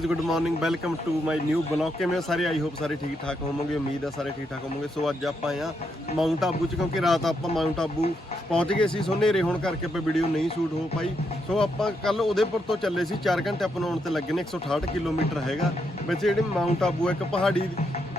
Guys good morning welcome to my new blog ਕਿਵੇਂ ਹੋ ਸਾਰੇ? ਆਈ ਹੋਪ ਸਾਰੇ ਠੀਕ ਠਾਕ ਹੋਵੋਗੇ। ਉਮੀਦ ਆ ਸਾਰੇ ਠੀਕ ਠਾਕ ਹੋਵੋਗੇ। ਸੋ ਅੱਜ ਆਪਾਂ ਆ ਮਾਊਂਟ ਆਬੂ ਚ, ਕਿਉਂਕਿ ਰਾਤ ਆਪਾਂ ਮਾਊਂਟ ਆਬੂ ਪਹੁੰਚ ਗਏ ਸੀ। ਸੋ ਹਨੇਰੇ ਹੋਣ ਕਰਕੇ ਆਪਾਂ ਵੀਡੀਓ ਨਹੀਂ ਸ਼ੂਟ ਹੋ ਪਾਈ। ਸੋ ਆਪਾਂ ਕੱਲ ਉਦੇਪੁਰ ਤੋਂ ਚੱਲੇ ਸੀ। 4 ਘੰਟੇ ਅਪਣਾਉਣ ਤੇ ਲੱਗੇ ਨੇ। 168 ਕਿਲੋਮੀਟਰ ਹੈਗਾ। ਵੈਸੇ ਜਿਹੜੀ ਮਾਊਂਟ ਆਬੂ ਹੈ, ਇੱਕ ਪਹਾੜੀ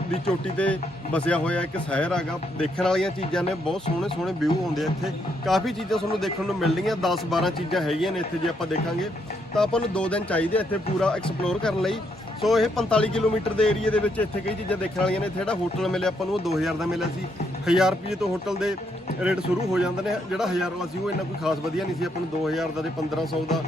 ਦੀ ਚੋਟੀ ਤੇ ਵਸਿਆ ਹੋਇਆ ਇੱਕ ਸ਼ਹਿਰ ਹੈਗਾ। ਦੇਖਣ ਵਾਲੀਆਂ ਚੀਜ਼ਾਂ ਨੇ, ਬਹੁਤ ਸੋਹਣੇ ਸੋਹਣੇ ਵਿਊ ਆਉਂਦੇ ਆ ਇੱਥੇ। ਕਾਫੀ ਚੀਜ਼ਾਂ ਤੁਹਾਨੂੰ ਦੇਖਣ ਨੂੰ ਮਿਲਣਗੀਆਂ 10 12 ਚੀਜ਼ਾਂ ਹੈਗੀਆਂ ਨੇ ਇੱਥੇ ਜੇ ਆਪਾਂ ਦੇਖਾਂਗੇ। ਤਾਂ ਆਪਾਂ ਨੂੰ 2 ਦਿਨ ਚਾਹੀਦੇ ਆ ਇੱਥੇ ਪੂਰਾ ਐਕਸਪਲੋਰ ਕਰਨ ਲਈ। ਸੋ ਇਹ 45 ਕਿਲੋਮੀਟਰ ਦੇ ਏਰੀਆ ਦੇ ਵਿੱਚ ਇੱਥੇ ਕਈ ਚੀਜ਼ਾਂ ਦੇਖਣ ਵਾਲੀਆਂ ਨੇ। ਇੱਥੇ ਜਿਹੜਾ ਹੋਟਲ ਮਿਲਿਆ ਆਪਾਂ ਨੂੰ, ਉਹ 2000 ਦਾ ਮਿਲਿਆ ਸੀ। 1000 ਰੁਪਏ ਤੋਂ ਹੋਟਲ ਦੇ ਰੇਟ ਸ਼ੁਰੂ ਹੋ ਜਾਂਦੇ ਨੇ। ਜਿਹੜਾ 1000 ਵਾਲਾ ਸੀ, ਉਹ ਇੰਨਾ ਕੋਈ ਖਾਸ ਵਧੀਆ ਨਹੀਂ ਸੀ। ਆਪਾਂ ਨੂੰ 2000 ਦਾ ਤੇ 1500 ਦਾ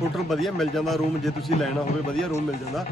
ਹੋਟਲ ਵਧੀਆ ਮਿਲ ਜਾਂਦਾ। ਰੂਮ ਜੇ ਤੁਸੀਂ ਲੈਣਾ ਹੋਵੇ, ਵਧੀਆ ਰੂਮ ਮਿਲ ਜਾਂਦਾ।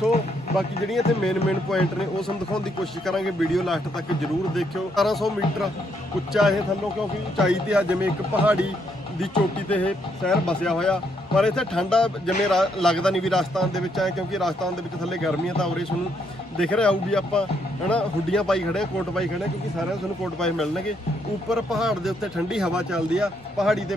ਸੋ ਬਾਕੀ ਜਿਹੜੀਆਂ ਇੱਥੇ ਮੇਨ ਮੇਨ ਪੁਆਇੰਟ ਨੇ, ਉਹ ਸਾਨੂੰ ਦਿਖਾਉਣ ਦੀ ਕੋਸ਼ਿਸ਼ ਕਰਾਂਗੇ। ਵੀਡੀਓ ਲਾਸਟ ਤੱਕ ਜਰੂਰ ਦੇਖਿਓ। 1800 ਮੀਟਰ ਉੱਚਾ ਇਹ ਥੱਲੋਂ, ਕਿਉਂਕਿ ਉਚਾਈ ਤੇ ਆ ਜਿਵੇਂ ਇੱਕ ਪਹਾੜੀ ਦੀ ਚੋਟੀ ਤੇ ਇਹ ਸ਼ਹਿਰ ਬਸਿਆ ਹੋਇਆ। ਪਰ ਇੱਥੇ ਠੰਡਾ ਜਿਵੇਂ ਰਾ- ਲੱਗਦਾ ਨਹੀਂ ਵੀ ਰਾਜਸਥਾਨ ਦੇ ਵਿੱਚ ਆਏ, ਕਿਉਂਕਿ ਰਾਜਸਥਾਨ ਦੇ ਵਿੱਚ ਥੱਲੇ ਗਰਮੀਆਂ ਤਾਂ ਉਰੇ ਤੁਹਾਨੂੰ ਦਿਖ ਰਿਹਾ ਆਊ ਵੀ ਆਪਾਂ, ਹਨਾ, ਹੁੱਡੀਆਂ ਪਾਈ ਖੜੇ ਕੋਟ ਪਾਈ ਖੜੇ ਕਿਉਂਕਿ ਸਾਰਿਆਂ ਨੂੰ ਤੁਹਾਨੂੰ ਕੋਟ ਪਾਈ ਮਿਲਣਗੇ। ਉੱਪਰ ਪਹਾੜ ਦੇ ਉੱਤੇ ਠੰਡੀ ਹਵਾ ਚੱਲਦੀ ਆ, ਪਹਾੜੀ ਤੇ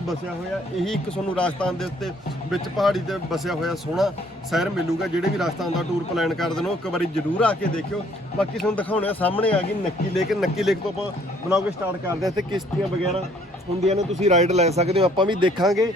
ਬਸਿਆ ਹੋਇਆ, ਇਹੀ ਇੱਕ ਸਾਨੂੰ ਰਾਜਸਥਾਨ ਦੇ ਉੱਤੇ ਵਿੱਚ ਪਹਾੜੀ ਤੇ ਬਸਿਆ ਹੋਇਆ ਸੋਹਣਾ ਸ਼ਹਿਰ ਮਿਲੂਗਾ, ਜਿਹੜੇ ਵੀ ਰਾਜਸਥਾਨ ਦਾ ਟੂਰ ਪਲਾਨ ਕਰਦੇ ਨੇ ਉਹ ਇੱਕ ਵਾਰੀ ਜ਼ਰੂਰ ਆ ਕੇ ਦੇਖਿਓ। ਬਾਕੀ ਤੁਹਾਨੂੰ ਦਿਖਾਉਣੇ ਆ, ਸਾਹਮਣੇ ਆ ਗਈ ਨੱਕੀ ਲੇਕ ਨੱਕੀ ਲੇਕ ਤੋਂ ਆਪਾਂ ਬਲੌਗ ਸਟਾਰਟ ਕਰਦੇ ਆ ਤੇ ਕਿਸ਼ਤੀਆਂ ਵਗੈਰਾ ਹੁੰਦੀਆਂ ਨੇ ਤੁਸੀਂ ਰਾਈਡ ਲੈ ਸਕਦੇ ਹੋ ਆਪਾਂ ਵੀ ਦੇਖਾਂਗੇ।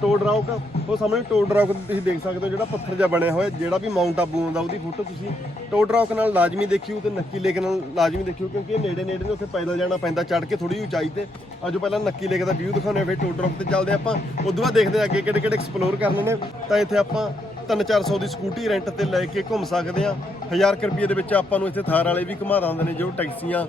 ਟੋਡ ਰੌਕ ਉਹ ਸਾਹਮਣੇ ਟੋਡ ਰੌਕ ਤੁਸੀਂ ਦੇਖ ਸਕਦੇ ਹੋ ਜਿਹੜਾ ਪੱਥਰ ਜਿਹਾ ਬਣਿਆ ਹੋਇਆ ਜਿਹੜਾ ਵੀ ਮਾਊਂਟ ਆਬੂ ਆਉਂਦਾ ਉਹਦੀ ਫੋਟੋ ਤੁਸੀਂ ਟੋਡ ਰੌਕ ਨਾਲ ਲਾਜ਼ਮੀ ਦੇਖਿਓ ਤੇ ਨੱਕੀ ਲੇਕ ਨਾਲ ਲਾਜ਼ਮੀ ਦੇਖਿਓ ਕਿਉਂਕਿ ਇਹ ਨੇੜੇ ਨੇੜੇ ਨੇ ਉੱਥੇ ਪੈਦਲ ਜਾਣਾ ਪੈਂਦਾ ਚੜ ਕੇ ਥੋੜੀ ਉਚਾਈ ਤੇ। ਅੱਜ ਪਹਿਲਾਂ ਨੱਕੀ ਲੇਕ ਦਾ ਵਿਊ ਦਿਖਾਉਂਦੇ ਆ ਫਿਰ ਟੋਡ ਰੌਕ ਤੇ ਚੱਲਦੇ ਆਪਾਂ। ਉਦੋਂ ਬਾਅਦ ਦੇਖਦੇ ਆ ਅੱਗੇ ਕਿਹੜੇ ਕਿਹੜੇ ਐਕਸਪਲੋਰ ਕਰਨੇ ਨੇ। ਤਾਂ ਇੱਥੇ ਆਪਾਂ 3-400 ਦੀ ਸਕੂਟੀ ਰੈਂਟ ਤੇ ਲੈ ਕੇ ਘੁੰਮ ਸਕਦੇ ਆ 1000 ਕੁ ਰੁਪਏ ਦੇ ਵਿੱਚ ਆਪਾਂ ਨੂੰ ਇੱਥੇ ਥਾਰ ਵਾਲੇ ਵੀ ਘੁਮਾ ਦਿੰਦੇ ਨੇ, ਜੋ ਟੈਕਸੀਆਂ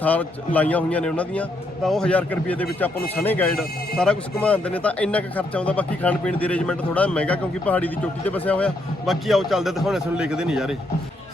ਥਾਰ ਲਾਈਆਂ ਹੋਈਆਂ ਨੇ ਉਹਨਾਂ ਦੀਆਂ। ਤਾਂ ਉਹ 1000 ਕੁ ਰੁਪਏ ਦੇ ਵਿੱਚ ਆਪਾਂ ਨੂੰ ਸਣੇ ਗਾਈਡ ਸਾਰਾ ਕੁਝ ਘੁਮਾਉਂਦੇ ਨੇ। ਤਾਂ ਇੰਨਾ ਕੁ ਖਰਚਾ ਆਉਂਦਾ, ਬਾਕੀ ਖਾਣ ਪੀਣ ਦੀ ਅਰੇਂਜਮੈਂਟ ਥੋੜਾ ਮਹਿੰਗਾ, ਕਿਉਂਕਿ ਪਹਾੜੀ ਦੀ ਚੋਟੀ ਤੇ ਬਸਿਆ ਹੋਇਆ। ਬਾਕੀ ਆਓ ਚੱਲਦੇ ਦਿਖਾਉਣੇ, ਤੁਹਾਨੂੰ ਲਿਖਦੇ ਨਜ਼ਾਰੇ।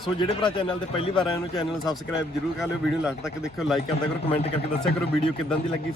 ਸੋ ਜਿਹੜੇ ਭਰਾ ਚੈਨਲ ਤੇ ਪਹਿਲੀ ਵਾਰ ਆਏ ਨੂੰ ਚੈਨਲ ਸਬਸਕ੍ਰਾਈਬ ਜਰੂਰ ਕਰ ਲਿਓ। ਵੀਡੀਓ ਲਾਸਟ ਤੱਕ ਦੇਖਿਓ ਲਾਈਕ ਕਰਦਾ ਕਰੋ ਕਮੈਂਟ ਕਰਕੇ ਦੱਸਿਆ ਕਰੋ ਵੀਡੀਓ ਕਿਦਾਂ ਦੀ ਲੱਗੀ।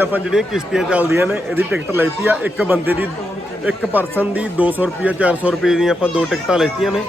ਤੇ ਆਪਾਂ ਜਿਹੜੀਆਂ ਕਿਸ਼ਤੀਆਂ ਚੱਲਦੀਆਂ ਨੇ, ਇਹਦੀ ਟਿਕਟ ਲੈਤੀ ਆ। ਇੱਕ ਬੰਦੇ ਦੀ, ਇੱਕ ਪਰਸਨ ਦੀ 200 ਰੁਪਏ 400 ਰੁਪਏ ਦੀਆਂ ਆਪਾਂ ਦੋ ਟਿਕਟਾਂ ਲੈਤੀਆਂ ਨੇ।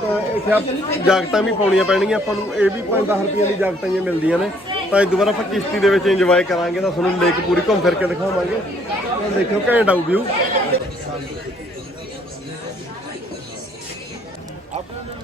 ਤਾਂ ਇੱਥੇ ਆਪ ਜਾਕਟਾਂ ਵੀ ਪਾਉਣੀਆਂ ਪੈਣਗੀਆਂ, ਆਪਾਂ ਨੂੰ ਇਹ ਵੀ 5-10 ਰੁਪਏ ਦੀ ਜਾਕਟਾਂ ਹੀ ਮਿਲਦੀਆਂ ਨੇ। ਤਾਂ ਇਸ ਦੁਬਾਰਾ ਆਪਾਂ ਕਿਸ਼ਤੀ ਦੇ ਵਿੱਚ ਇੰਜੋਏ ਕਰਾਂਗੇ, ਤਾਂ ਤੁਹਾਨੂੰ ਲੇਕ ਪੂਰੀ ਘੁੰਮ ਫਿਰ ਕੇ ਦਿਖਾਵਾਂਗੇ। ਤਾਂ ਦੇਖੋ ਘੈਂਟ ਆਊ ਵਿਊ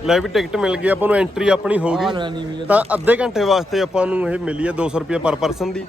ਲੈ ਵੀ ਟਿਕਟ ਮਿਲ ਗਈ, ਆਪਾਂ ਨੂੰ ਐਂਟਰੀ ਆਪਣੀ ਹੋ ਗਈ। ਤਾਂ ਅੱਧੇ ਘੰਟੇ ਵਾਸਤੇ ਆਪਾਂ ਨੂੰ ਇਹ ਮਿਲੀ ਹੈ 200 ਰੁਪਏ ਪਰ ਪਰਸਨ ਦੀ।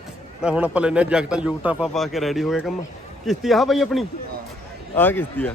ਤਾਂ ਹੁਣ ਆਪਾਂ ਲੈਨੇ ਜੈਕਟਾਂ ਜੁਕਟਾਂ ਆਪਾਂ ਪਾ ਕੇ ਰੈਡੀ ਹੋ ਗਿਆ ਕੰਮ। ਕਿਸ਼ਤੀ ਆ ਬਈ ਆਪਣੀ? ਆਹ ਕਿਸ਼ਤੀ ਆ।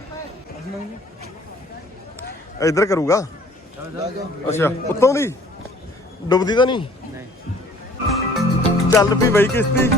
ਇੱਧਰ ਕਰੂਗਾ? ਅੱਛਾ, ਉੱਤੋਂ ਦੀ? ਡੁੱਬਦੀ ਤਾਂ ਨਹੀਂ? ਚੱਲ ਵੀ ਬਈ ਕਿਸ਼ਤੀ।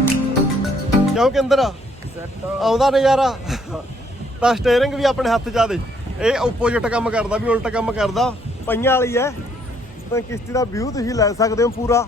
ਕਿਉਂ ਅੰਦਰ ਆ ਆਉਂਦਾ ਨਜ਼ਾਰਾ। ਤਾਂ ਸਟੀਅਰਿੰਗ ਵੀ ਆਪਣੇ ਹੱਥ 'ਚ ਇਹ ਆਪੋਜ਼ਿਟ ਕੰਮ ਕਰਦਾ, ਵੀ ਉਲਟ ਕੰਮ ਕਰਦਾ। ਪਈਆਂ ਵਾਲੀ ਐ ਤਾਂ ਕਿਸ਼ਤੀ ਦਾ ਵਿਊ ਤੁਸੀਂ ਲੈ ਸਕਦੇ ਹੋ ਪੂਰਾ।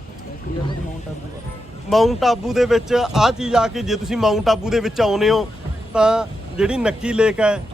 ਮਾਊਂਟ ਆਬੂ ਦੇ ਵਿੱਚ ਆਹ ਚੀਜ਼ ਆ ਕੇ ਜੇ ਤੁਸੀਂ ਮਾਊਂਟ ਆਬੂ ਦੇ ਵਿੱਚ ਆਉਨੇ ਹੋ, ਤਾਂ ਜਿਹੜੀ ਨੱਕੀ ਲੇਕ ਹੈ,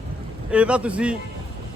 ਇਹਦਾ ਤੁਸੀਂ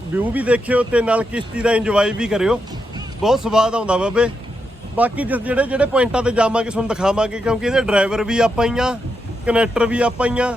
ਵਿਊ ਵੀ ਦੇਖਿਓ ਤੇ ਨਾਲ ਕਿਸ਼ਤੀ ਦਾ ਇੰਜੋਏ ਵੀ ਕਰਿਓ। ਬਹੁਤ ਸਵਾਦ ਆਉਂਦਾ ਬਾਬੇ। ਬਾਕੀ ਜਿਸ ਜਿਹੜੇ ਜਿਹੜੇ ਪੁਆਇੰਟਾਂ ਤੇ ਜਾਵਾਂਗੇ, ਤੁਹਾਨੂੰ ਦਿਖਾਵਾਂਗੇ, ਕਿਉਂਕਿ ਇਹਦੇ ਡਰਾਈਵਰ ਵੀ ਆਪਾਂ ਹੀ ਆ ਕਨੈਕਟਰ ਵੀ ਆਪਾਂ ਹੀ ਆ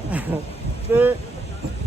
ਤੇ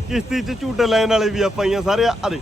ਕਿਸ਼ਤੀ 'ਚ ਝੂਟੇ ਲੈਣ ਵਾਲੇ ਵੀ ਆਪਾਂ ਹੀ ਆ ਸਾਰੇ। ਅਰੇ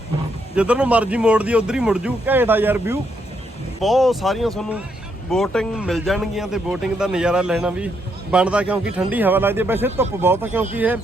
ਜਿੱਧਰ ਨੂੰ ਮਰਜ਼ੀ ਮੋੜਦੀ ਉਧਰ ਹੀ ਮੁੜ ਜੂ। ਘੈਂਟ ਆ ਯਾਰ ਵਿਊ। ਬਹੁਤ ਸਾਰੀਆਂ ਤੁਹਾਨੂੰ ਬੋਟਿੰਗ ਮਿਲ ਜਾਣਗੀਆਂ ਤੇ ਬੋਟਿੰਗ ਦਾ ਨਜ਼ਾਰਾ ਲੈਣਾ ਵੀ ਬਣਦਾ ਕਿਉਂਕਿ ਠੰਡੀ ਹਵਾ ਲੱਗਦੀ ਹੈ। ਵੈਸੇ ਧੁੱਪ ਬਹੁਤ ਆ ਕਿਉਂਕਿ ਇਹ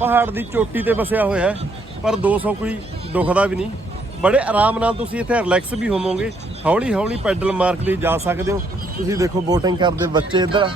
ਪਹਾੜ ਦੀ ਚੋਟੀ ਤੇ ਵਸਿਆ ਹੋਇਆ ਹੈ, ਪਰ 200 ਕੋਈ ਦੁਖਦਾ ਵੀ ਨਹੀਂ। ਬੜੇ ਆਰਾਮ ਨਾਲ ਤੁਸੀਂ ਇੱਥੇ ਰਿਲੈਕਸ ਵੀ ਹੋਵੋਗੇ। ਹੌਲੀ ਹੌਲੀ ਪੈਡਲ ਮਾਰ ਕੇ ਜਾ ਸਕਦੇ ਹੋ। ਤੁਸੀਂ ਦੇਖੋ ਬੋਟਿੰਗ ਕਰਦੇ ਬੱਚੇ ਇੱਧਰ।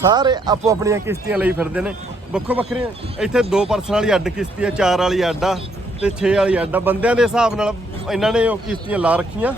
ਸਾਰੇ ਆਪੋ ਆਪਣੀਆਂ ਕਿਸ਼ਤੀਆਂ ਲਈ ਫਿਰਦੇ ਨੇ। ਵੱਖੋ ਵੱਖਰੀਆਂ ਇੱਥੇ ਦੋ ਪਰਸਨ ਵਾਲੀ ਅੱਡ ਕਿਸ਼ਤੀ ਆ ਚਾਰ ਵਾਲੀ ਅੱਡ ਆ ਤੇ 6 ਵਾਲੀ ਅੱਡ ਆ। ਬੰਦਿਆਂ ਦੇ ਹਿਸਾਬ ਨਾਲ ਇਹਨਾਂ ਨੇ ਉਹ ਕਿਸ਼ਤੀਆਂ ਲਾ ਰੱਖੀਆਂ।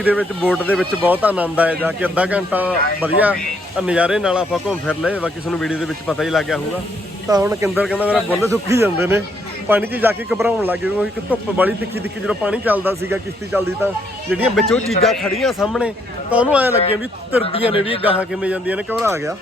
ਮੈਂ ਦੇ ਵਿੱਚ ਬੋਟ ਦੇ ਵਿੱਚ ਬਹੁਤ ਆਨੰਦ ਆਇਆ ਜਾ ਕੇ। ਅੱਧਾ ਘੰਟਾ ਵਧੀਆ ਨਜ਼ਾਰੇ ਨਾਲ ਆਪਾਂ ਘੁੰਮ ਫਿਰ ਲਏ। ਬਾਕੀ ਤੁਹਾਨੂੰ ਵੀਡੀਓ ਦੇ ਵਿੱਚ ਪਤਾ ਹੀ ਲੱਗ ਗਿਆ ਹੋਊਗਾ। ਤਾਂ ਹੁਣ ਕਿੰਦਰ ਕਹਿੰਦਾ ਮੇਰਾ ਬੁੱਲ ਸੁੱਕੀ ਜਾਂਦੇ ਨੇ। ਪਾਣੀ 'ਚ ਜਾ ਕੇ ਘਬਰਾਉਣ ਲੱਗ ਗਏ। ਕਿਉਂਕਿ ਧੁੱਪ ਬੜੀ ਤਿੱਖੀ ਤਿੱਖੀ ਜਦੋਂ ਪਾਣੀ ਚੱਲਦਾ ਸੀਗਾ, ਕਿਸ਼ਤੀ ਚੱਲਦੀ ਤਾਂ, ਜਿਹੜੀਆਂ ਵਿੱਚੋਂ ਚੀਜ਼ਾਂ ਖੜੀਆਂ ਸਾਹਮਣੇ, ਤਾਂ ਉਹਨੂੰ ਐਂ ਲੱਗਿਆ ਵੀ ਤੁਰਦੀਆਂ ਨੇ ਵੀ ਗਾਹਾਂ ਕਿਵੇਂ ਜਾਂਦੀਆਂ ਨੇ। ਘਬਰਾ ਗਿਆ।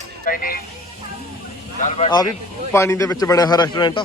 ਆ ਵੀ ਪਾਣੀ ਦੇ ਵਿੱਚ ਬਣਿਆ ਹੋਇਆ ਰੈਸਟੋਰੈਂਟ ਆ।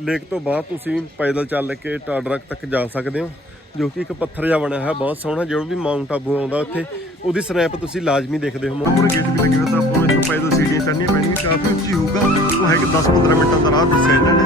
ਲੇਕ ਤੋਂ ਬਾਅਦ ਤੁਸੀਂ ਪੈਦਲ ਚੱਲ ਕੇ ਟਾਡਰਕ ਤੱਕ ਜਾ ਸਕਦੇ ਹੋ। ਜੋ ਕਿ ਇੱਕ ਪੱਥਰ ਜਿਹਾ ਬਣਿਆ ਹੋਇਆ, ਬਹੁਤ ਸੋਹਣਾ, ਜਿਹੜਾ ਵੀ ਮਾਊਂਟ ਆਬੂ ਆਉਂਦਾ ਉੱਥੇ, ਉਹਦੀ ਸਨੈਪ ਤੁਸੀਂ ਲਾਜ਼ਮੀ ਦੇਖਦੇ ਹੋ। ਮੋਰ ਗੇਟ ਵੀ ਲੱਗੇ ਤਾਂ ਆਪਾਂ ਨੂੰ ਪੈਦਲ ਸੀੜੀਆਂ ਚੜ੍ਹਨੀਆਂ ਪੈਣਗੀਆਂ, ਕਾਫੀ ਉੱਚੀ ਹੋਊਗਾ। ਉਹ ਹੈ ਕਿ 10-15 ਮਿੰਟਾਂ ਦਾ ਰਾਹ ਦੱਸਿਆ ਇਹਨਾਂ ਨੇ।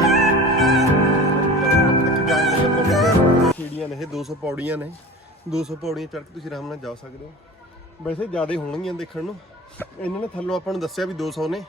ਸੀੜੀਆਂ ਨੇ ਇਹ 200 ਪੌੜੀਆਂ ਨੇ। 200 ਪੌੜੀਆਂ ਚੜ੍ਹ ਕੇ ਤੁਸੀਂ ਆਰਾਮ ਨਾਲ ਜਾ ਸਕਦੇ ਹੋ। ਵੈਸੇ ਜ਼ਿਆਦਾ ਹੋਣਗੀਆਂ ਦੇਖਣ ਨੂੰ। ਇਹਨਾਂ ਨੇ ਥੱਲੋਂ ਆਪਾਂ ਨੂੰ ਦੱਸਿਆ ਵੀ 200 ਨੇ,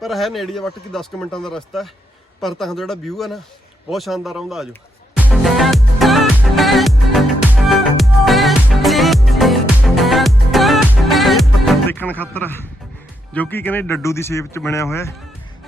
ਪਰ ਹੈ ਨੇੜੇ ਜਿਹਾ ਵੱਟ ਕਿ 10 ਕੁ ਮਿੰਟਾਂ ਦਾ ਰਸਤਾ ਹੈ। ਪਰ ਤਾਂ ਜਿਹੜਾ ਵਿਊ ਹੈ ਨਾ, ਬਹੁਤ ਸ਼ਾਨਦਾਰ ਆਉਂਦਾ ਆਜੋ ਪੱਥਰ ਦੇਖਣ ਖਾਤਰ, ਜੋ ਕਿ ਕਹਿੰਦੇ ਡੱਡੂ ਦੀ ਸ਼ੇਪ 'ਚ ਬਣਿਆ ਹੋਇਆ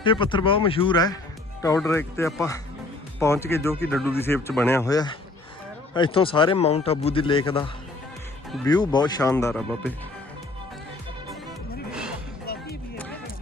ਇਹ ਪੱਥਰ ਬਹੁਤ ਮਸ਼ਹੂਰ ਹੈ। ਟਾਊਡਰੇਕ ਤੇ ਆਪਾਂ ਪਹੁੰਚ ਕੇ ਜੋ ਕਿ ਡੱਡੂ ਦੀ ਸ਼ੇਪ 'ਚ ਬਣਿਆ ਹੋਇਆ ਇੱਥੋਂ ਸਾਰੇ ਮਾਊਂਟ ਆਬੂ ਦੀ ਲੇਕ ਦਾ ਵਿਊ ਬਹੁਤ ਸ਼ਾਨਦਾਰ ਆ ਬਾਬੇ।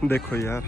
ਦੇਖੋ ਯਾਰ।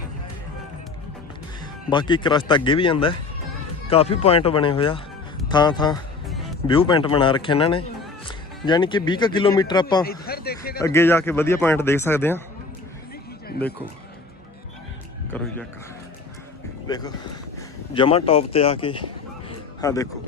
ਬਾਕੀ ਇੱਕ ਰਸਤਾ ਅੱਗੇ ਵੀ ਜਾਂਦਾ ਕਾਫੀ ਪੁਆਇੰਟ ਬਣੇ ਹੋਇਆ ਥਾਂ ਥਾਂ ਵਿਊ ਪੁਆਇੰਟ ਬਣਾ ਰੱਖੇ ਇਹਨਾਂ ਨੇ। ਯਾਨੀ ਕਿ 20 ਕੁ ਕਿਲੋਮੀਟਰ ਆਪਾਂ ਅੱਗੇ ਜਾ ਕੇ ਵਧੀਆ ਪੁਆਇੰਟ ਦੇਖ ਸਕਦੇ ਹਾਂ। ਦੇਖੋ। ਕਰੋ ਚੈੱਕ ਦੇਖੋ, ਜਮਾ ਟੌਪ ਤੇ ਆ ਕੇ। ਆ ਦੇਖੋ।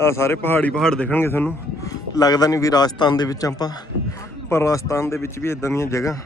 ਆ ਸਾਰੇ ਪਹਾੜੀ ਪਹਾੜ ਦੇਖਣਗੇ ਤੁਹਾਨੂੰ। ਲੱਗਦਾ ਨਹੀਂ ਵੀ ਰਾਜਸਥਾਨ ਦੇ ਵਿੱਚ ਆਪਾਂ, ਪਰ ਰਾਜਸਥਾਨ ਦੇ ਵਿੱਚ ਵੀ ਇਦਾਂ ਦੀਆਂ ਜਗ੍ਹਾ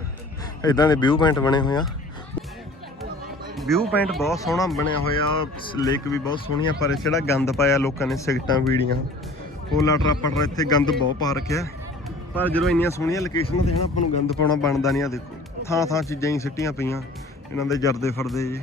ਇਦਾਂ ਦੇ ਵਿਊ ਪੁਆਇੰਟ ਬਣੇ ਹੋਏ ਆ। ਵਿਊ ਪੁਆਇੰਟ ਬਹੁਤ ਸੋਹਣਾ ਬਣਿਆ ਹੋਇਆ ਲੇਕ ਵੀ ਬਹੁਤ ਸੋਹਣੀ ਆ, ਪਰ ਜਿਹੜਾ ਗੰਦ ਪਾਇਆ ਲੋਕਾਂ ਨੇ ਸਿਗਟਾਂ ਵੀੜੀਆਂ ਕੋਲਾ ਪਟਰਾ ਇੱਥੇ ਗੰਦ ਬਹੁਤ ਪਾ ਰੱਖਿਆ। ਪਰ ਜਦੋਂ ਇੰਨੀਆਂ ਸੋਹਣੀਆਂ ਲੋਕੇਸ਼ਨਾਂ ਤੇ ਹਨਾ, ਆਪਾਂ ਨੂੰ ਗੰਦ ਪਾਉਣਾ ਬਣਦਾ ਨਹੀਂ ਆ, ਦੇਖੋ। ਥਾਂ ਥਾਂ ਚੀਜ਼ਾਂ ਹੀ ਸਿੱਟੀਆਂ ਪਈਆਂ, ਇਹਨਾਂ ਦੇ ਜਰਦੇ ਫਰਦੇ ਜੀ।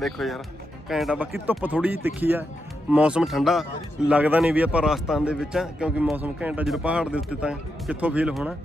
ਦੇਖੋ ਯਾਰ, ਘੈਂਟ ਬਾਕੀ ਧੁੱਪ ਥੋੜੀ ਜਿਹੀ ਤਿੱਖੀ ਆ, ਮੌਸਮ ਠੰਡਾ, ਲੱਗਦਾ ਨਹੀਂ ਵੀ ਆਪਾਂ ਰਾਜਸਥਾਨ ਦੇ ਵਿੱਚ ਆ, ਕਿਉਂਕਿ ਮੌਸਮ ਘੈਂਟ ਜਦੋਂ ਪਹਾੜ ਦੇ ਉੱਤੇ ਤਾਂ ਕਿੱਥੋਂ ਫੀਲ ਹੋਣਾ।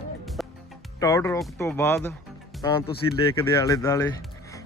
ਟਾਊਡ ਰੌਕ ਤੋਂ ਬਾਅਦ ਤਾਂ ਤੁਸੀਂ ਲੇਕ ਦੇ ਆਲੇ ਦਾਲੇ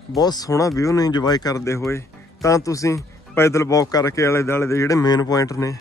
ਬਹੁਤ ਸੋਹਣਾ ਵਿਊ ਨੂੰ ਇੰਜੋਏ ਕਰਦੇ ਹੋਏ, ਤਾਂ ਤੁਸੀਂ ਪੈਦਲ ਵਾਕ ਕਰਕੇ ਆਲੇ ਦਾਲੇ ਦੇ ਜਿਹੜੇ ਮੇਨ ਪੁਆਇੰਟ ਨੇ,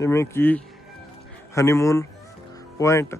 ਜਿਵੇਂ ਕਿ ਹਨੀਮੂਨ ਪੁਆਇੰਟ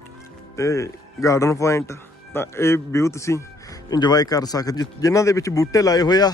ਤੇ ਗਾਰਡਨ ਪੁਆਇੰਟ ਤਾਂ ਇਹ ਵਿਊ ਤੁਸੀਂ ਇੰਜੋਏ ਕਰ ਸਕਦੇ ਜਿ- ਜਿਨ੍ਹਾਂ ਦੇ ਵਿੱਚ ਬੂਟੇ ਲਾਏ ਹੋਏ ਆ,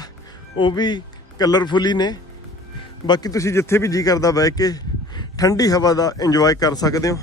ਉਹ ਵੀ ਕਲਰਫੁਲੀ ਨੇ। ਬਾਕੀ ਤੁਸੀਂ ਜਿੱਥੇ ਵੀ ਜੀ ਕਰਦਾ ਬਹਿ ਕੇ ਠੰਡੀ ਹਵਾ ਦਾ ਇੰਜੋਏ ਕਰ ਸਕਦੇ ਹੋ।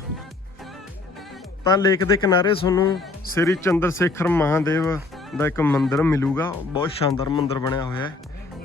ਤਾਂ ਲੇਕ ਦੇ ਕਿਨਾਰੇ ਤੁਹਾਨੂੰ ਸ੍ਰੀ ਚੰਦਰ ਸ਼ੇਖਰ ਮਹਾਦੇਵ ਦਾ ਇੱਕ ਮੰਦਿਰ ਮਿਲੂਗਾ। ਬਹੁਤ ਸ਼ਾਨਦਾਰ ਮੰਦਿਰ ਬਣਿਆ ਹੋਇਆ ਹੈ।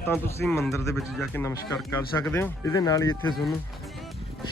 ਤਾਂ ਤੁਸੀਂ ਮੰਦਿਰ ਦੇ ਵਿੱਚ ਜਾ ਕੇ ਨਮਸਕਾਰ ਕਰ ਸਕਦੇ ਹੋ। ਇਹਦੇ ਨਾਲ ਹੀ ਇੱਥੇ ਤੁਹਾਨੂੰ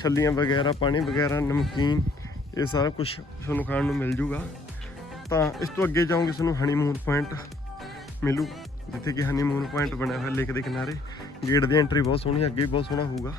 ਛੱਲੀਆਂ ਵਗੈਰਾ, ਪਾਣੀ ਵਗੈਰਾ, ਨਮਕੀਨ, ਇਹ ਸਾਰਾ ਕੁਝ ਤੁਹਾਨੂੰ ਖਾਣ ਨੂੰ ਮਿਲ ਜੂਗਾ। ਤਾਂ ਇਸ ਤੋਂ ਅੱਗੇ ਜਾਓਗੇ, ਤੁਹਾਨੂੰ ਹਨੀਮੂਨ ਪੁਆਇੰਟ ਮਿਲੂ, ਜਿੱਥੇ ਕਿ ਹਨੀਮੂਨ ਪੁਆਇੰਟ ਬਣਿਆ ਹੋਇਆ ਲੇਕ ਦੇ ਕਿਨਾਰੇ। ਗੇਟ ਦੀ ਐਂਟਰੀ ਬਹੁਤ ਸੋਹਣੀ ਅੱਗੇ ਵੀ ਬਹੁਤ ਸੋਹਣਾ ਹੋਊਗਾ।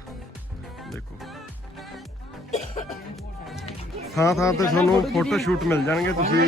ਥਾਂ ਥਾਂ ਤੇ ਤੁਹਾਨੂੰ ਫੋਟੋ ਸ਼ੂਟ ਮਿਲ ਜਾਣਗੇ। ਤੁਸੀਂ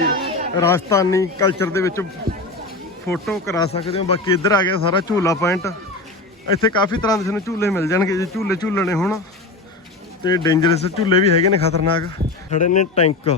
ਰਾਜਸਥਾਨੀ ਕਲਚਰ ਦੇ ਵਿੱਚ ਫੋਟੋ ਕਰਾ ਸਕਦੇ ਹੋ। ਬਾਕੀ ਇੱਧਰ ਆ ਗਿਆ ਸਾਰਾ ਝੂਲਾ ਪੁਆਇੰਟ ਇੱਥੇ ਕਾਫੀ ਤਰ੍ਹਾਂ ਦੇ ਤੁਹਾਨੂੰ ਝੂਲੇ ਮਿਲ ਜਾਣਗੇ। ਜੇ ਝੂਲੇ ਝੂਲਣੇ ਹੋਣ, ਤੇ ਡੇਂਜਰਸ ਝੂਲੇ ਵੀ ਹੈਗੇ ਨੇ, ਖਤਰਨਾਕ। ਖੜੇ ਨੇ ਟੈਂਕ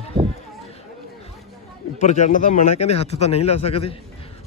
ਉੱਪਰ ਚੜਨ ਦਾ ਮਨਾ, ਕਹਿੰਦੇ ਹੱਥ ਤਾਂ ਨਹੀਂ ਲਾ ਸਕਦੇ।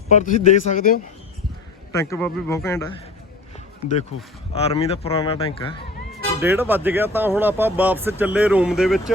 ਪਰ ਤੁਸੀਂ ਦੇਖ ਸਕਦੇ ਹੋ ਟੈਂਕ ਬਾਬੀ ਬਹੁਤ ਘੈਂਟ ਹੈ ਦੇਖੋ ਆਰਮੀ ਦਾ ਪੁਰਾਣਾ ਟੈਂਕ ਹੈ ਡੇਢ ਵੱਜ ਗਿਆ ਤਾਂ ਹੁਣ ਆਪਾਂ ਵਾਪਸ ਚੱਲੇ ਰੂਮ ਦੇ ਵਿੱਚ।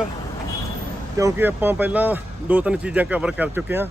ਕਿਉਂਕਿ ਆਪਾਂ ਪਹਿਲਾਂ ਦੋ ਤਿੰਨ ਚੀਜ਼ਾਂ ਕਵਰ ਕਰ ਚੁੱਕੇ ਹਾਂ।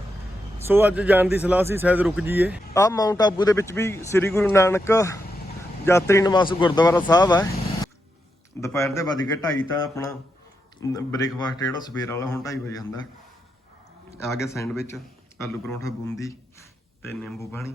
ਸੋ ਅੱਜ ਜਾਣ ਦੀ ਸਲਾਹ ਸੀ, ਸ਼ਾਇਦ ਰੁਕ ਜਾਈਏ। ਆ ਮਾਊਂਟ ਆਬੂ ਦੇ ਵਿੱਚ ਵੀ ਸ੍ਰੀ ਗੁਰੂ ਨਾਨਕ ਯਾਤਰੀ ਨਿਵਾਸ ਗੁਰਦੁਆਰਾ ਸਾਹਿਬ ਹੈ ਦੁਪਹਿਰ ਦੇ ਵੱਜ ਗਏ 2:30 ਤਾਂ ਆਪਣਾ ਬ੍ਰੇਕਫਾਸਟ ਜਿਹੜਾ ਸਵੇਰ ਵਾਲਾ ਹੁਣ 2:30 ਵਜੇ ਹੁੰਦਾ। ਆ ਗਿਆ ਸੈਂਡਵਿਚ ਆਲੂ ਪਰੌਂਠਾ, ਬੂੰਦੀ ਤੇ ਨਿੰਬੂ ਪਾਣੀ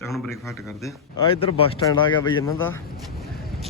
ਤੇ ਹੁਣ ਬ੍ਰੇਕਫਾਸਟ ਕਰਦੇ ਆ ਆ ਇੱਧਰ ਬੱਸ ਸਟੈਂਡ ਆ ਗਿਆ ਬਈ ਇਹਨਾਂ ਦਾ।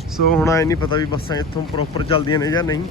ਸੋ ਹੁਣ ਐ ਨਹੀਂ ਪਤਾ ਵੀ ਬੱਸਾਂ ਇੱਥੋਂ ਪ੍ਰੋਪਰ ਚੱਲਦੀਆਂ ਨੇ ਜਾਂ ਨਹੀਂ।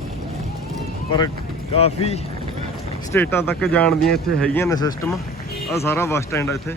ਪਰ ਕਾਫੀ ਸਟੇਟਾਂ ਤੱਕ ਜਾਣ ਦੀਆਂ ਇੱਥੇ ਹੈਗੀਆਂ ਨੇ ਸਿਸਟਮ ਆ ਸਾਰਾ ਬੱਸ ਸਟੈਂਡ ਆ ਇੱਥੇ।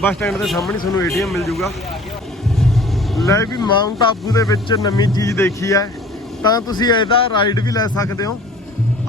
ਬੱਸ ਸਟੈਂਡ ਦੇ ਸਾਹਮਣੇ ਤੁਹਾਨੂੰ ਏਟੀਐਮ ਮਿਲ ਜੂਗਾ। ਲੈ ਵੀ ਮਾਊਂਟ ਆਬੂ ਦੇ ਵਿੱਚ ਨਵੀਂ ਚੀਜ਼ ਦੇਖੀ ਹੈ ਤਾਂ ਤੁਸੀਂ ਇਹਦਾ ਰਾਈਡ ਵੀ ਲੈ ਸਕਦੇ ਹੋ।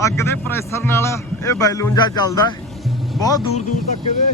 ਅੱਗ ਦੇ ਪ੍ਰੈਸ਼ਰ ਨਾਲ ਇਹ ਬੈਲੂਨ ਜਿਹਾ ਚੱਲਦਾ ਬਹੁਤ ਦੂਰ ਦੂਰ ਤੱਕ ਇਹਦੇ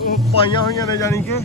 ਉਹ ਪਾਈਆਂ ਹੋਈਆਂ ਨੇ ਯਾਨੀ ਕਿ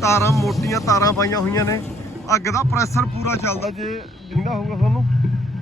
ਤਾਰਾਂ, ਮੋਟੀਆਂ ਤਾਰਾਂ ਪਾਈਆਂ ਹੋਈਆਂ ਨੇ। ਅੱਗ ਦਾ ਪ੍ਰੈਸ਼ਰ ਪੂਰਾ ਚੱਲਦਾ। ਜੇ ਜਿੰਦਾ ਹੋਊਗਾ ਤੁਹਾਨੂੰ,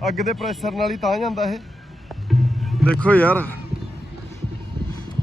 ਅੱਗ ਦੇ ਪ੍ਰੈਸ਼ਰ ਨਾਲ ਹੀ ਤਾਂ ਜਾਂਦਾ ਇਹ। ਦੇਖੋ ਯਾਰ।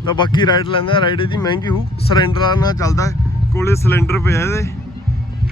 ਤਾਂ ਬਾਕੀ ਰਾਈਡ ਲੈਂਦਾ ਰਾਈਡ ਇਹਦੀ ਮਹਿੰਗੀ ਹੋ ਸਿਲੰਡਰਾਂ ਨਾਲ ਚੱਲਦਾ ਕੋਲੇ ਸਿਲੰਡਰ ਪਿਆ ਇਹਦੇ।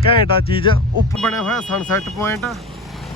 ਘੈਂਟਾ ਚੀਜ਼ ਉੱਪਰ ਬਣਿਆ ਹੋਇਆ ਸਨਸੈਟ ਪੁਆਇੰਟ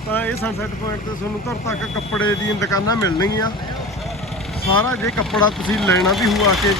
ਤਾਂ ਇਹ ਸਨਸੈਟ ਪੁਆਇੰਟ ਤੇ ਤੁਹਾਨੂੰ ਘਰ ਤੱਕ ਕੱਪੜੇ ਦੀਆਂ ਦੁਕਾਨਾਂ ਮਿਲਣਗੀਆਂ। ਸਾਰਾ ਜੇ ਕੱਪੜਾ ਤੁਸੀਂ ਲੈਣਾ ਵੀ ਹੋ ਆ ਕੇ,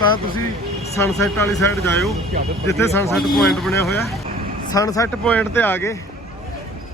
ਤਾਂ ਤੁਸੀਂ ਸਨਸੈਟ ਵਾਲੀ ਸਾਈਡ ਜਾਇਓ, ਜਿੱਥੇ ਸਨਸੈਟ ਪੁਆਇੰਟ ਬਣਿਆ ਹੋਇਆ। ਸਨਸੈਟ ਪੁਆਇੰਟ ਤੇ ਆ ਗਏ।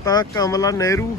ਤਾਂ ਕਮਲਾ ਨਹਿਰੂ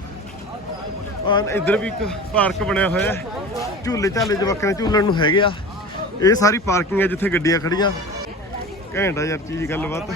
ਆਨ ਇੱਧਰ ਵੀ ਇੱਕ ਪਾਰਕ ਬਣਿਆ ਹੋਇਆ ਹੈ। ਝੂਲੇ ਝਾਲੇ ਜਵਾਕਾਂ ਝੂਲਣ ਨੂੰ ਹੈਗੇ ਆ। ਇਹ ਸਾਰੀ ਪਾਰਕਿੰਗ ਹੈ ਜਿੱਥੇ ਗੱਡੀਆਂ ਖੜੀਆਂ ਘੈਂਟਾ ਯਾਰ ਚੀਜ਼ ਗੱਲਬਾਤ।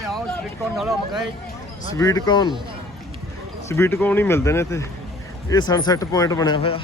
ਸਵੀਟ ਕੌਨ ਸਵੀਟ ਕੌਨ ਹੀ ਮਿਲਦੇ ਨੇ ਇੱਥੇ। ਇਹ ਸਨਸੈਟ ਪੁਆਇੰਟ ਬਣਿਆ ਹੋਇਆ।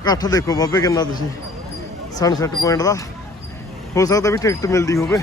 ਇਕੱਠ ਦੇਖੋ ਬਾਬੇ ਕਿੰਨਾ ਤੁਸੀਂ। ਸਨਸੈਟ ਪੁਆਇੰਟ ਦਾ। ਹੋ ਸਕਦਾ ਵੀ ਟਿਕਟ ਮਿਲਦੀ ਹੋਵੇ।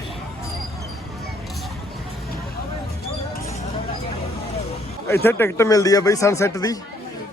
ਇੱਥੇ ਟਿਕਟ ਮਿਲਦੀ ਆ ਬਈ ਸਨਸੈਟ ਦੀ।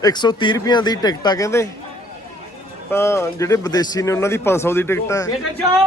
130 ਰੁਪਈਆਂ ਦੀ ਟਿਕਟ ਆ ਕਹਿੰਦੇ। ਤਾਂ ਜਿਹੜੇ ਵਿਦੇਸ਼ੀ ਨੇ ਉਹਨਾਂ ਦੀ 500 ਦੀ ਟਿਕਟ ਹੈ।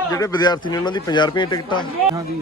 ਜਿਹੜੇ ਵਿਦਿਆਰਥੀ ਨੇ ਉਹਨਾਂ ਦੀ 50 ਰੁਪਏ ਦੀ ਟਿਕਟ। ਆ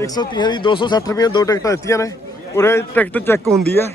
130 ਦੀ 260 ਰੁਪਏ ਦੋ ਟਿਕਟਾਂ ਦਿੱਤੀਆਂ ਨੇ। ਉਰੇ ਟਿਕਟ ਚੈੱਕ ਹੁੰਦੀ ਆ।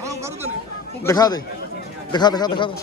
ਦਿਖਾ ਦੇ। ਦਿਖਾ ਦਿਖਾ ਦਿਖਾ ਦੇ।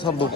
ਸਭ ਦੋ।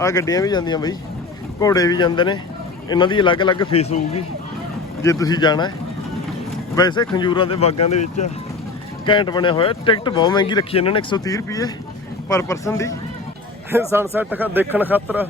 ਆ ਗੱਡੀਆਂ ਵੀ ਜਾਂਦੀਆਂ ਬਈ। ਘੋੜੇ ਵੀ ਜਾਂਦੇ ਨੇ। ਇਹਨਾਂ ਦੀ ਅਲੱਗ-ਅਲੱਗ ਫੀਸ ਹੋਊਗੀ। ਜੇ ਤੁਸੀਂ ਜਾਣਾ ਹੈ। ਵੈਸੇ ਖੰਜੂਰਾਂ ਦੇ ਬਾਗਾਂ ਦੇ ਵਿੱਚ ਘੈਂਟ ਬਣਿਆ ਹੋਇਆ। ਟਿਕਟ ਬਹੁਤ ਮਹਿੰਗੀ ਰੱਖੀ ਇਹਨਾਂ ਨੇ 130 ਰੁਪਏ ਪਰ ਪਰਸਨ ਦੀ। ਸਨਸੈਟ ਦੇਖਣ ਖਾਤਰ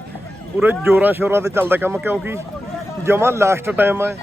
ਪੂਰੇ ਜੋਰਾਂ ਸ਼ੋਰਾਂ ਤੇ ਚੱਲਦਾ ਕੰਮ, ਕਿਉਂਕਿ ਜਮਾ ਲਾਸਟ ਟਾਈਮ ਹੈ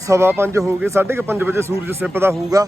ਸਵਾ ਪੰਜ ਹੋ ਗਏ 5:30 ਵਜੇ ਸੂਰਜ ਸਿੱਪਦਾ ਹੋਊਗਾ।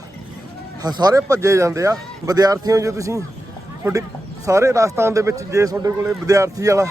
ਸਾਰੇ ਭੱਜੇ ਜਾਂਦੇ ਆ। ਵਿਦਿਆਰਥੀਆਂ ਜੇ ਤੁਸੀਂ ਤੁਹਾਡੀ ਸਾਰੇ ਰਾਜਸਥਾਨ ਦੇ ਵਿੱਚ, ਜੇ ਤੁਹਾਡੇ ਕੋਲੇ ਵਿਦਿਆਰਥੀ ਵਾਲਾ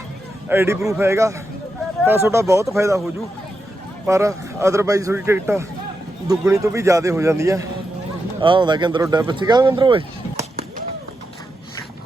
ਆਈਡੀ ਪ੍ਰੂਫ ਹੈਗਾ, ਤਾਂ ਤੁਹਾਡਾ ਬਹੁਤ ਫਾਇਦਾ ਹੋ ਜੂ। ਪਰ ਅਦਰਵਾਈਜ਼ ਤੁਹਾਡੀ ਟਿਕਟ ਦੁੱਗਣੀ ਤੋਂ ਵੀ ਜ਼ਿਆਦਾ ਹੋ ਜਾਂਦੀ ਹੈ ਆ ਹੁੰਦਾ ਕਿ ਅੰਦਰੋਂ ਡੱਬ ਸੀਗਾ ਅੰਦਰ ਓਏ?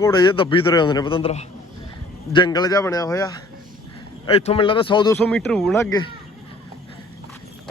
ਘੋੜੇ ਜੇ ਦੱਬੀ ਤੁਰੇ ਆਉਂਦੇ ਨੇ ਪਤੰਦਰਾ। ਜੰਗਲ ਜਿਹਾ ਬਣਿਆ ਹੋਇਆ। ਇੱਥੋਂ ਮੈਨੂੰ ਲੱਗਦਾ 100 200 ਮੀਟਰ ਹੋਊ ਅੱਗੇ।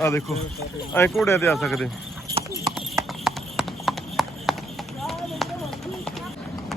ਆ ਦੇਖੋ, ਐ ਘੋੜਿਆਂ ਤੇ ਆ ਸਕਦੇ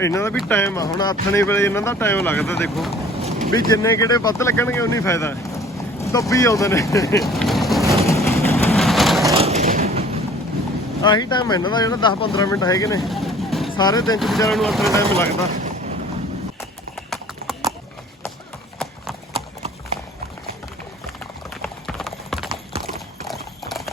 ਇਹਨਾਂ ਦਾ ਵੀ ਟਾਈਮ ਆ। ਹੁਣ ਆਥਣੇ ਵੇਲੇ ਇਹਨਾਂ ਦਾ ਟਾਈਮ ਲੱਗਦਾ, ਦੇਖੋ। ਵੀ ਜਿੰਨੇ ਕਿਹੜੇ ਵੱਧ ਲੱਗਣਗੇ, ਉਨੀ ਫਾਇਦਾ। ਹੈ ਦੱਬੀ ਆਉਂਦੇ ਨੇ। ਆਹੀ ਟਾਈਮ ਇਹਨਾਂ ਦਾ ਜਿਹੜਾ 10 15 ਮਿੰਟ ਹੈਗੇ ਨੇ। ਸਾਰੇ ਦਿਨ ਚ ਵਿਚਾਰਿਆਂ ਨੂੰ ਆਪਣੇ ਟਾਈਮ ਲੱਗਦਾ।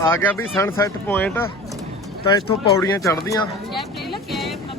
ਆ ਗਿਆ ਵੀ ਸਨਸੈਟ ਪੁਆਇੰਟ ਤਾਂ ਇੱਥੋਂ ਪੌੜੀਆਂ ਚੜ੍ਹਦੀਆਂ।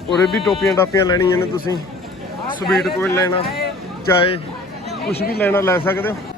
ਉਰੇ ਵੀ ਟੋਪੀਆਂ ਟਾਪੀਆਂ ਲੈਣੀਆਂ ਨੇ ਤੁਸੀਂ। ਸਵੀਟ ਕੋਈ ਲੈਣਾ, ਚਾਹੇ ਕੁਝ ਵੀ ਲੈਣਾ ਲੈ ਸਕਦੇ ਹੋ।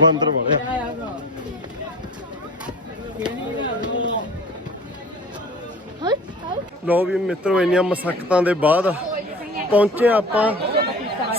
ਬੰਦਰ ਵਾਲੇ ਲੋ ਵੀ ਮਿੱਤਰੋ, ਇੰਨੀਆਂ ਮਸਕਤਾਂ ਦੇ ਬਾਅਦ ਪਹੁੰਚੇ ਆਪਾਂ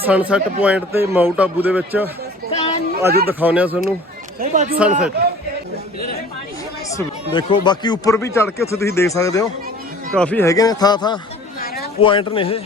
ਸਨਸੈਟ ਪੁਆਇੰਟ ਤੇ ਮਾਊਂਟ ਆਬੂ ਦੇ ਵਿੱਚ। ਅੱਜ ਦਿਖਾਉਂਦੇ ਆ ਤੁਹਾਨੂੰ ਸਨਸੈਟ ਦੇਖੋ, ਬਾਕੀ ਉੱਪਰ ਵੀ ਚੜ ਕੇ ਉੱਥੇ ਤੁਸੀਂ ਦੇਖ ਸਕਦੇ ਹੋ। ਕਾਫੀ ਹੈਗੇ ਨੇ ਥਾਂ ਥਾਂ ਪੁਆਇੰਟ ਨੇ ਇਹ।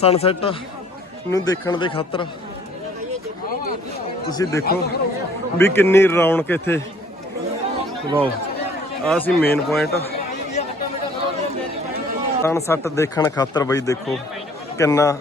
ਸਨਸੈਟ ਨੂੰ ਦੇਖਣ ਦੇ ਖਾਤਰ। ਤੁਸੀਂ ਦੇਖੋ ਵੀ ਕਿੰਨੀ ਰੌਣਕ ਇੱਥੇ। ਵਾਓ ਆ ਸੀ ਮੇਨ ਪੁਆਇੰਟ ਸਨਸੈਟ ਦੇਖਣ ਖਾਤਰ ਬਈ ਦੇਖੋ ਕਿੰਨਾ,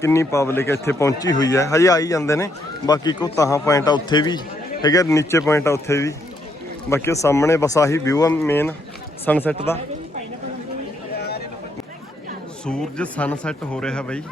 ਕਿੰਨੀ ਪਬਲਿਕ ਇੱਥੇ ਪਹੁੰਚੀ ਹੋਈ ਹੈ। ਹਜੇ ਆਈ ਜਾਂਦੇ ਨੇ, ਬਾਕੀ ਕੋ ਤਾਹਾਂ ਪੁਆਇੰਟ ਆ ਉੱਥੇ ਵੀ ਹੈਗਾ, ਨੀਚੇ ਪੁਆਇੰਟ ਆ ਉੱਥੇ ਵੀ। ਬਾਕੀ ਉਹ ਸਾਹਮਣੇ ਬਸ ਆਹੀ ਵਿਊ ਆ ਮੇਨ ਸਨਸੈਟ ਦਾ। ਸੂਰਜ ਸਨਸੈਟ ਹੋ ਰਿਹਾ ਬਈ।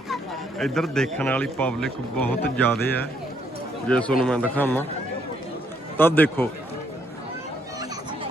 ਇੱਧਰ ਦੇਖਣ ਵਾਲੀ ਪਬਲਿਕ ਬਹੁਤ ਜ਼ਿਆਦਾ ਹੈ। ਜੇ ਤੁਹਾਨੂੰ ਮੈਂ ਦਿਖਾਵਾਂ, ਤਾਂ ਦੇਖੋ,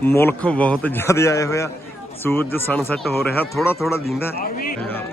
ਮੁਲਕ ਬਹੁਤ ਜ਼ਿਆਦਾ ਆਏ ਹੋਇਆ ਸੂਰਜ ਸਨਸੈਟ ਹੋ ਰਿਹਾ ਥੋੜਾ ਥੋੜਾ ਦਿੰਦਾ। ਯਾਰ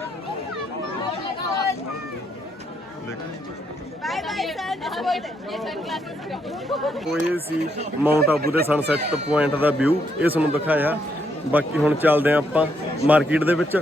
ਕੋਈ ਸੀ ਮਾਊਂਟ ਆਬੂ ਦੇ ਸਨਸੈਟ ਪੁਆਇੰਟ ਦਾ ਵਿਊ ਇਹ ਤੁਹਾਨੂੰ ਦਿਖਾਇਆ। ਬਾਕੀ ਹੁਣ ਚੱਲਦੇ ਆ ਆਪਾਂ ਮਾਰਕੀਟ ਦੇ ਵਿੱਚ।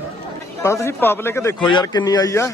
ਤਾਂ ਤੁਸੀਂ ਪਬਲਿਕ ਦੇਖੋ ਯਾਰ ਕਿੰਨੀ ਆਈ ਆ।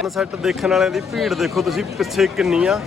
ਸਨਸੈਟ ਦੇਖਣ ਵਾਲਿਆਂ ਦੀ ਭੀੜ ਦੇਖੋ ਤੁਸੀਂ, ਪਿੱਛੇ ਕਿੰਨੀ ਆ।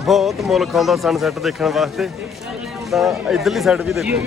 ਬਹੁਤ ਮੁਲਕ ਆਉਂਦਾ ਸਨਸੈਟ ਦੇਖਣ ਵਾਸਤੇ ਤਾਂ ਇਧਰਲੀ ਸਾਈਡ ਵੀ ਦੇਖੋ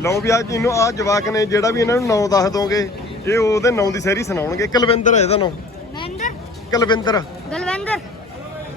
ਲਓ ਵੀ ਅੱਜ ਇਹਨੂੰ ਆ ਜਵਾਕ ਨੇ ਜਿਹੜਾ ਵੀ ਇਹਨਾਂ ਨੂੰ ਨਾਂ ਦੱਸ ਦੋਗੇ ਇਹ ਉਹਦੇ ਨਾਂ ਦੀ ਸਹਿਰੀ ਸੁਣਾਉਣਗੇ ਕੁਲਵਿੰਦਰ ਹੈ ਇਹਦਾ ਨਾਂ महेंद्र ਕੁਲਵਿੰਦਰ गलवेंद्र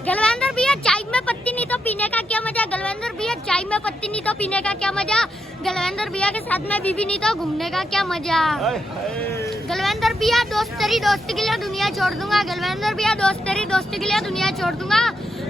गलवेंद्र भैया चाय में पत्ती नहीं तो पीने का क्या मजा गलवेंद्र भैया चाय में पत्ती नहीं तो पीने का क्या मजा गलवेंद्र भैया के साथ में बीवी नहीं तो घूमने का क्या मजा ਹਾਏ ਹਾਏ गलवेंद्र भैया दोस्त तेरी दोस्ती के लिए दुनिया छोड़ दूँगा। गलवेंद्र भैया दोस्त तेरी दोस्ती के लिए दुनिया छोड़ दूँगा।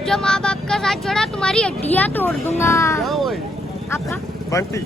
जो माँ बाप का साथ छोड़ा तुम्हारी हड्डिया तोड़ दूँगा। आपका? बंटी।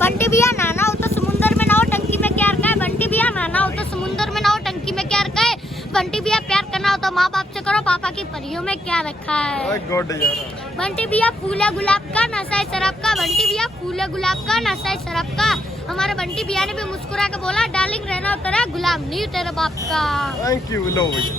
बंटी भैया नाना हो तो समुंदर में ना हो टंकी में क्या रखा है? बंटी भैया नाना हो तो समुंदर में ना हो टंकी में क्या रखा है? बंटी भैया प्यार करना हो तो माँ बाप से करो पापा की परियों में क्या रखा है ਓਏ ਗੁੱਡ ਯਾਰ बंटी भैया फूल है गुलाब का नशा है शराब का बंटी भैया फूल है गुलाब का नशा है शराब का हमारे बंटी भैया ने भी मुस्कुरा के बोला डार्लिंग रहना तेरा गुलाम नहीं तेरे बाप का ਥੈਂਕ ਯੂ ਲੋ ਬਈ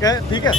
ਕਹੇ ਠੀਕ ਹੈ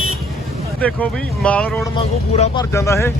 ਦੇਖੋ ਵੀ ਮਾਲ ਰੋਡ ਵਾਂਗੂ ਪੂਰਾ ਭਰ ਜਾਂਦਾ ਇਹ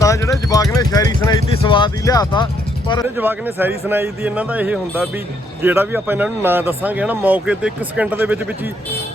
ਤਾਂ ਜਿਹੜੇ ਜਵਾਕ ਨੇ ਸ਼ਾਇਰੀ ਸੁਣਾਈ ਦੀ ਸਵਾਦ ਹੀ ਲਿਆਤਾ ਪਰ ਜਵਾਕ ਨੇ ਸ਼ਾਇਰੀ ਸੁਣਾਈ ਦੀ, ਇਹਨਾਂ ਦਾ ਇਹ ਹੁੰਦਾ ਵੀ ਜਿਹੜਾ ਵੀ ਆਪਾਂ ਇਹਨਾਂ ਨੂੰ ਨਾਂ ਦੱਸਾਂਗੇ ਨਾ ਮੌਕੇ ਤੇ 1 ਸਕਿੰਟ ਦੇ ਵਿੱਚ ਵਿੱਚ ਹੀ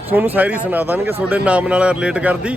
ਤੁਹਾਨੂੰ ਸ਼ਾਇਰੀ ਸੁਣਾ ਦੇਣਗੇ, ਤੁਹਾਡੇ ਨਾਮ ਨਾਲ ਰਿਲੇਟ ਕਰਦੀ।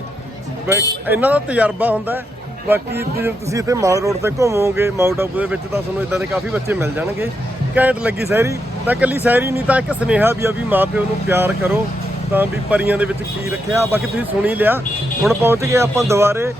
ਬਈ, ਇਹਨਾਂ ਦਾ ਤਜਰਬਾ ਹੁੰਦਾ ਬਾਕੀ ਜੇ ਤੁਸੀਂ ਇੱਥੇ ਮਾਲ ਰੋਡ ਤੇ ਘੁੰਮੋਗੇ, ਮਾਊਂਟ ਆਬੂ ਦੇ ਵਿੱਚ ਤਾਂ ਤੁਹਾਨੂੰ ਇਦਾਂ ਦੇ ਕਾਫੀ ਬੱਚੇ ਮਿਲ ਜਾਣਗੇ। ਘੈਂਟ ਲੱਗੀ ਸ਼ਾਇਰੀ ਤਾਂ ਇਕੱਲੀ ਸ਼ਾਇਰੀ ਨਹੀਂ, ਤਾਂ ਇੱਕ ਸੁਨੇਹਾ ਵੀ ਆ ਵੀ ਮਾਪਿਓ ਨੂੰ ਪਿਆਰ ਕਰੋ। ਤਾਂ ਵੀ ਪਰੀਆਂ ਦੇ ਵਿੱਚ ਕੀ ਰੱਖਿਆ। ਬਾਕੀ ਤੁਸੀਂ ਸੁਣੀ ਲਿਆ। ਹੁਣ ਪਹੁੰਚ ਗਏ ਆਪਾਂ ਦੁਬਾਰੇ।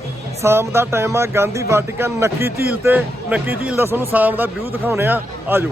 ਸ਼ਾਮ ਦਾ ਟਾਈਮ ਆ, ਗਾਂਧੀ ਵਾਟਿਕਾ ਨੱਕੀ ਝੀਲ ਤੇ, ਨੱਕੀ ਝੀਲ ਦਾ ਤੁਹਾਨੂੰ ਸ਼ਾਮ ਦਾ ਵਿਊ ਦਿਖਾਉਣੇ ਆ। ਆਜੋ।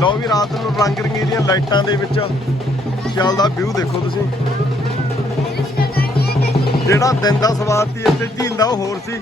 ਲਓ ਵੀ ਰਾਤ ਨੂੰ ਰੰਗ ਰੰਗੀਲੀਆਂ ਲਾਈਟਾਂ ਦੇ ਵਿੱਚ ਚੱਲਦਾ ਵਿਊ ਦੇਖੋ ਤੁਸੀਂ। ਜਿਹੜਾ ਦਿਨ ਦਾ ਸਵਾਦ ਸੀ, ਇੱਥੇ ਝੀਲ ਦਾ ਉਹ ਹੋਰ ਸੀ।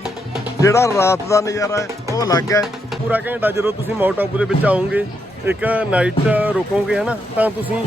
ਜਿਹੜਾ ਰਾਤ ਦਾ ਨਜ਼ਾਰਾ ਹੈ, ਉਹ ਅਲੱਗ ਹੈ। ਪੂਰਾ ਘੰਟਾ ਜਦੋਂ ਤੁਸੀਂ ਮਾਊਂਟ ਆਬੂ ਦੇ ਵਿੱਚ ਆਓਗੇ, ਇੱਕ ਨਾਈਟ ਰੁਕੋਗੇ, ਹਨਾ, ਤਾਂ ਤੁਸੀਂ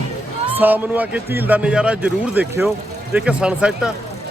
ਸ਼ਾਮ ਨੂੰ ਆ ਕੇ ਝੀਲ ਦਾ ਨਜ਼ਾਰਾ ਜ਼ਰੂਰ ਦੇਖਿਓ। ਇੱਕ ਸਨਸੈਟ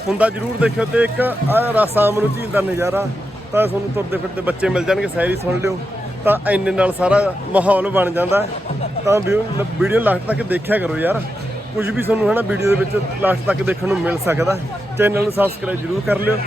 ਹੁੰਦਾ ਜ਼ਰੂਰ ਦੇਖਿਓ ਤੇ ਇੱਕ ਆਹ ਰਾ ਨੂੰ ਝੀਲ ਦਾ ਨਜ਼ਾਰਾ, ਤਾਂ ਤੁਹਾਨੂੰ ਤੁਰਦੇ ਫਿਰਦੇ ਬੱਚੇ ਮਿਲ ਜਾਣਗੇ, ਸ਼ਾਇਰੀ ਸੁਣ ਲਿਓ। ਤਾਂ ਇੰਨੇ ਨਾਲ ਸਾਰਾ ਮਾਹੌਲ ਬਣ ਜਾਂਦਾ ਤਾਂ ਵੀਡੀਓ ਲਾਸਟ ਤੱਕ ਦੇਖਿਆ ਕਰੋ ਯਾਰ। ਕੁਝ ਵੀ ਤੁਹਾਨੂੰ ਹੈ ਨਾ ਵੀਡੀਓ ਦੇ ਵਿੱਚ ਲਾਸਟ ਤੱਕ ਦੇਖਣ ਨੂੰ ਮਿਲ ਸਕਦਾ ਚੈਨਲ ਨੂੰ ਸਬਸਕ੍ਰਾਈਬ ਜ਼ਰੂਰ ਕਰ ਲਿਓ।